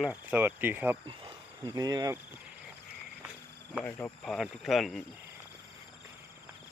ครับสวัสดีครับวันนี้นะครับบายรับพาทุกท่าน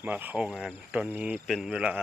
มาเข้างาน ตอนนี้เป็นเวลา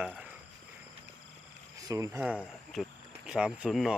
05.30 น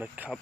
นะครับ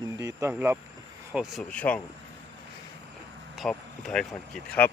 ยินดีต้อนรับเข้าสู่ช่องท็อปไทยคอนกรีตครับ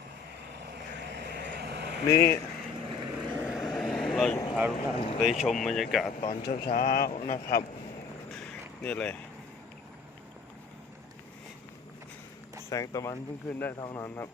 นี่เราจะพาทุกท่านไปชมบรรยากาศตอนเช้าๆนะครับ นี่เลย แสงตะวันเพิ่งขึ้นได้เท่านั้นครับ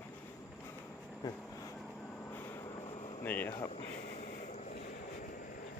นี่ครับ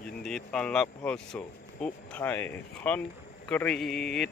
ยินดีต้อนรับเข้าสู่อุทัยคอนกรีต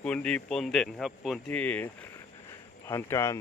ปูนดีปูนเด่นครับปูนที่ผ่านการ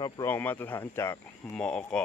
รับรองมาตรฐานจากมอก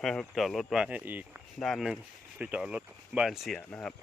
ให้ครับจอดรถไว้อีกด้านหนึ่งไปจอดรถบ้านเสียนะครับ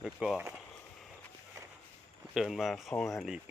แล้วก็ เดินมาเข้างานอีก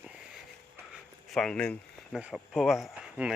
ฝั่งหนึ่งนะครับ เพราะว่าข้างใน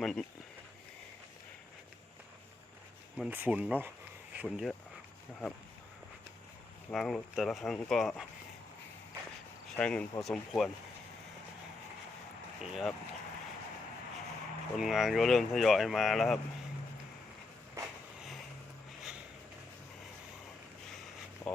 มัน มันฝุ่นเนาะฝุ่นเยอะนะครับ ล้างรถแต่ละครั้งก็ใช้เงินพอสมควรนี่ครับคนงานก็เริ่มทยอยมาแล้วครับ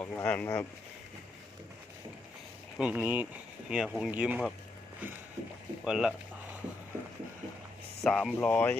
ออกงานนะครับพรุ่งนี้เฮียคงยิ้มครับ วันละสามร้อย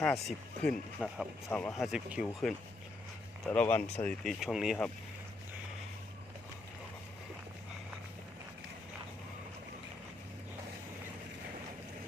ห้าสิบขึ้นนะครับสามร้อยห้าสิบคิวขึ้น แต่ละวันสถิติช่วงนี้ครับ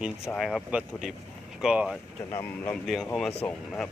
หินทรายครับวัตถุดิบก็จะนำลำเลียงเข้ามาส่งนะครับ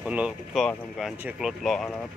คนรถก็ทำการเช็ครถล้อนะครับ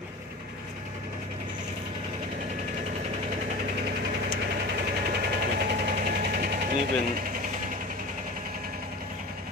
นี่เป็น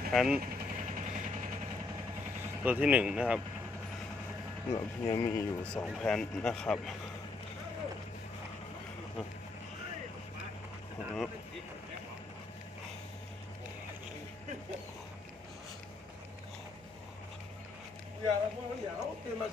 แผ่นตัวที่หนึ่งนะครับแล้วยังมีอยู่สองแผ่นนะครับอ่าอย่าเอาพวยป่ะ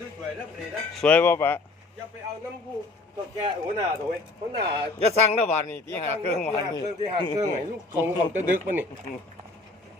สวยป่ะปะ อย่าไปเอาน้ำกูตัวแกหัวหน้าตัวเว้ยหัวหน้าจะสั่งได้วันนี้ที่หาเครื่องวันนี้เครื่องที่หาเครื่องไหนลูกของเขาจะดึกมันนี่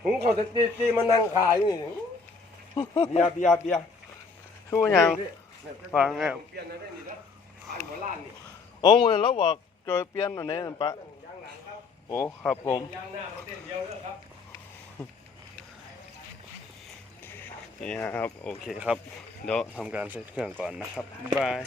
ผมเขาจะตีตีมันนั่งขายนี่เบียร์เบียร์เบียร์คือว่าหยังฟังไงเปลี่ยนอะไรนี่นะอันหัวล้านนี่โอ้มือเราบอกจอยเปลี่ยนอันนี้นั่นปะยางหลังครับโอ้ครับผม ยางหน้าเราเส้นเดียวเลยครับ นี่ครับ โอเคครับ เดี๋ยวทำการเซตเครื่องก่อนนะครับ บ๊ายบาย